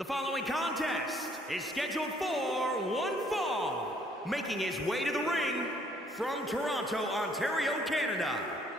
The following contest is scheduled for one fall. Making his way to the ring from Toronto, Ontario, Canada.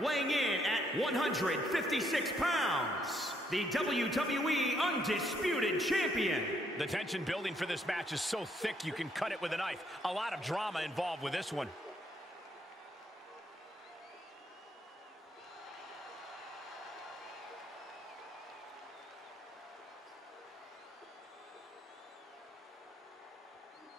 Weighing in at 156 pounds, the WWE Undisputed Champion. The tension building for this match is so thick you can cut it with a knife. A lot of drama involved with this one.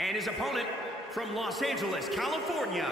And his opponent from Los Angeles, California,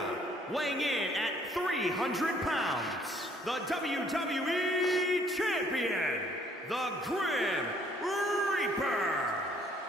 weighing in at 300 pounds, the WWE Champion, the Grim Reaper.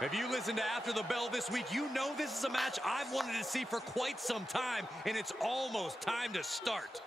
If you listened to After the Bell this week, you know this is a match I've wanted to see for quite some time, and it's almost time to start.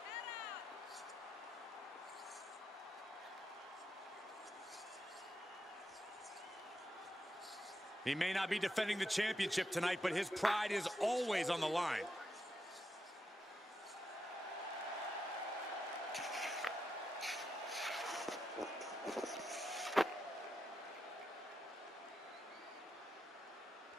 He may not be defending the championship tonight, but his pride is always on the line.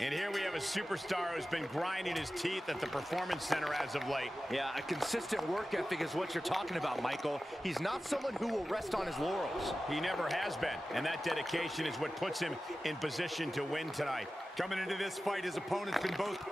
And here we have a superstar who's been grinding his teeth at the Performance Center as of late. Yeah, a consistent work ethic is what you're talking about, Michael. He's not someone who will rest on his laurels. He never has been, and that dedication is what puts him in position to win tonight. Coming into this fight, his opponent's been both...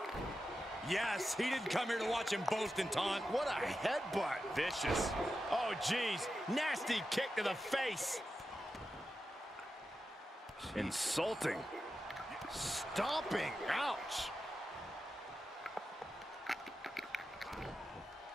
Yes, he didn't come here to watch him boast and taunt. What a headbutt. Vicious. Oh, geez. Nasty kick to the face. Insulting. Stomping. Ouch.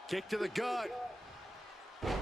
Kick to the gut.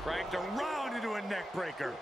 Cranked around into a neck breaker.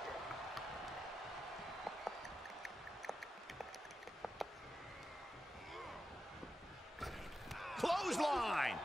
Clothesline.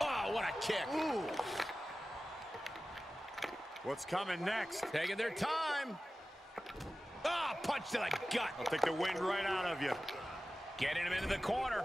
Oh, what a kick. Ooh. What's coming next? Taking their time. Ah, oh, punch to the gut. I'll take the wind right out of you. Getting him into the corner.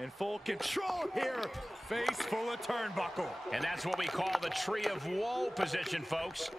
In full control here. Face full of turnbuckle. And that's what we call the tree of woe position, folks.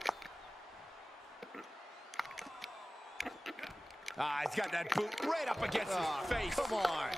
Ah, he's got that boot right up against oh, his face. Come on.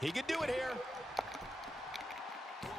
He could do it here.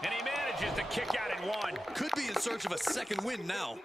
And he manages to kick out in one. Could be in search of a second win now.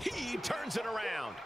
He turns it around.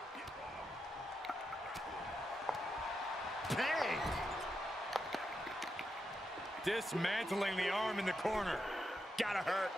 Dismantling the arm in the corner. Gotta hurt.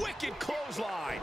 Wicked clothesline.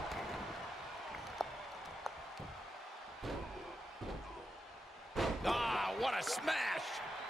Ah, what a smash.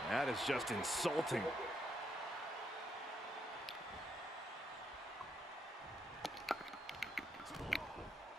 That is just insulting.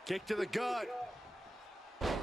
Kick to the gut.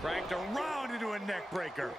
Cranked around into a neck breaker.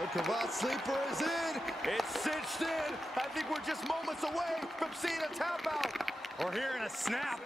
The cravat sleeper is in. It's cinched in. I think we're just moments away from seeing a tap out. Or hearing a snap.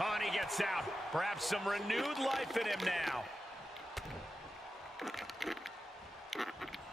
Oh, and he gets out. Perhaps some renewed life in him now.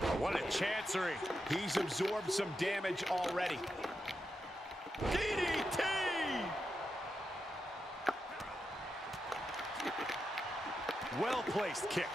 Oh, what a chancery. He's absorbed some damage already. DDT! Well-placed kick.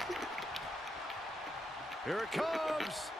Here it comes.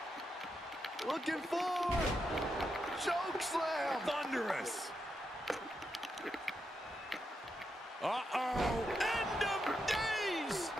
Looking for choke slam. Thunderous. Uh-oh. End of days!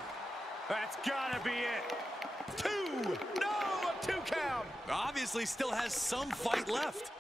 That's gotta be it. Two! No, a two count! Obviously still has some fight left.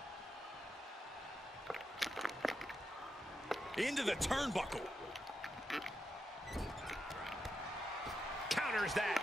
Into the turnbuckle. Counters that.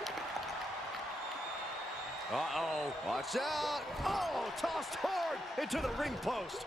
Uh-oh. Watch out. Oh, tossed hard into the ring post.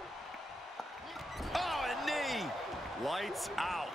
Oh, a knee! Lights out.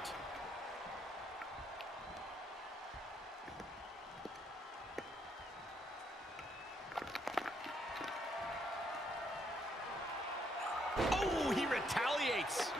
Oh, he retaliates.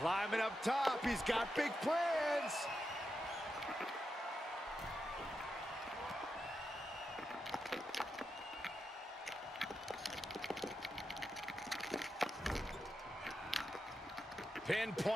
Climbing up top. He's got big plans.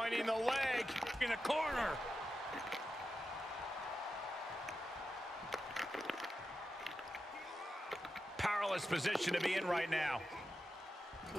Pinpointing the leg. In the corner. Powerless position to be in right now.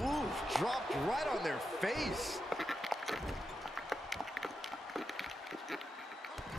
Ooh, dropped right on their face.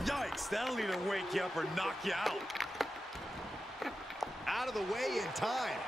Yikes, that'll either wake you up or knock you out. Out of the way in time.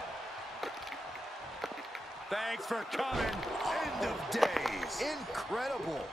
Thanks for coming. End of days. Incredible.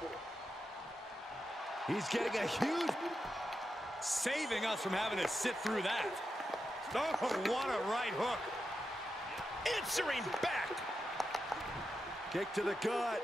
He's getting a huge... Saving us from having to sit through that. Oh, what a right hook. Answering back. Kick to the gut.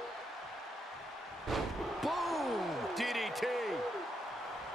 Boom! DDT.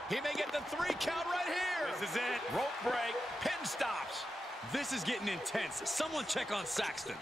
He may get the three count right here. This is it. Rope break. Pin stops. This is getting intense. Someone check on Saxton.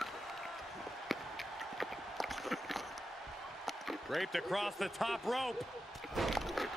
Draped across the top rope.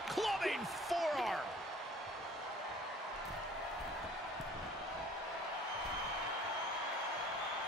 Clubbing forearm.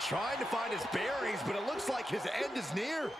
Trying to find his bearings, but it looks like his end is near.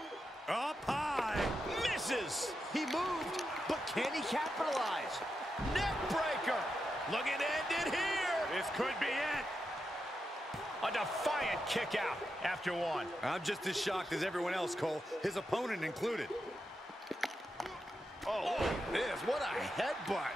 Up high. Misses. He moved, but can he capitalize? Neck breaker. Looking to end it here. This could be it. A defiant kick out after one. I'm just as shocked as everyone else, Cole, his opponent included. Oh, this, what a headbutt.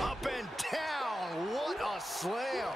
Up and down, what a slam.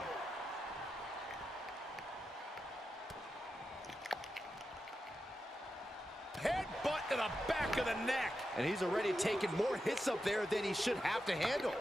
Headbutt to the back of the neck. And he's already taken more hits up there than he should have to handle.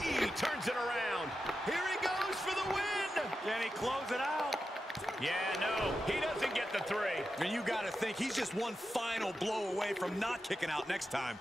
He turns it around. Here he goes for the win. Can he close it out? Yeah, no, he doesn't get the three. And you got to think he's just one final blow away from not kicking out next time.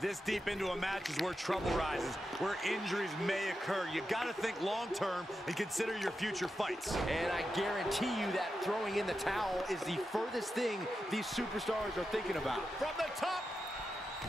This deep into a match is where trouble rises, where injuries may occur. You got to think long-term and consider your future fights. And I guarantee you that throwing in the towel is the furthest thing these superstars are thinking about. From the top,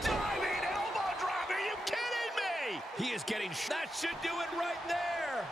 diving elbow drop. Are you kidding me? He is getting, that should do it right there.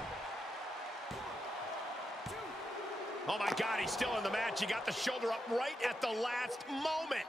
Oh my God, he's still in the match. He got the shoulder up right at the last moment.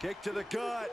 Kick to the gut.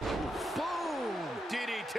Boom! DDT.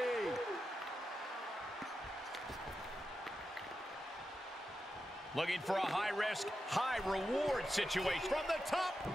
Looking for a high-risk, high-reward situation. From the top,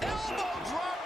elbow drop.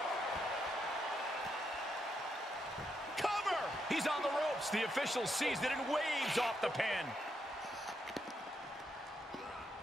Cover! He's on the ropes. The official sees it and waves off the pin.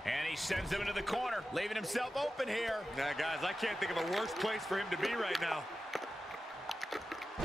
And he sends him into the corner, leaving himself open here. Now, guys, I can't think of a worse place for him to be right now.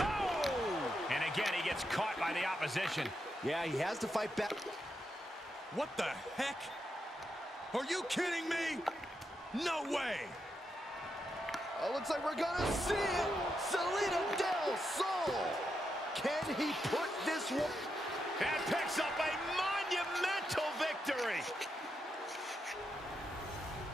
Oh! And again, he gets caught by the opposition. Yeah, he has to fight back. What the heck? Are you kidding me? No way! Oh, looks like we're gonna see it. Salida Del Sol. Can he put this one? And picks up a monumental victory.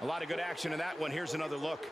A lot of good action in that one. Here's another look.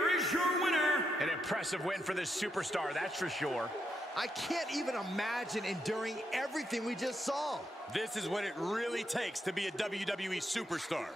Here is your winner. An impressive win for this superstar, that's for sure. I can't even imagine enduring everything we just saw. This is what it really takes to be a WWE superstar.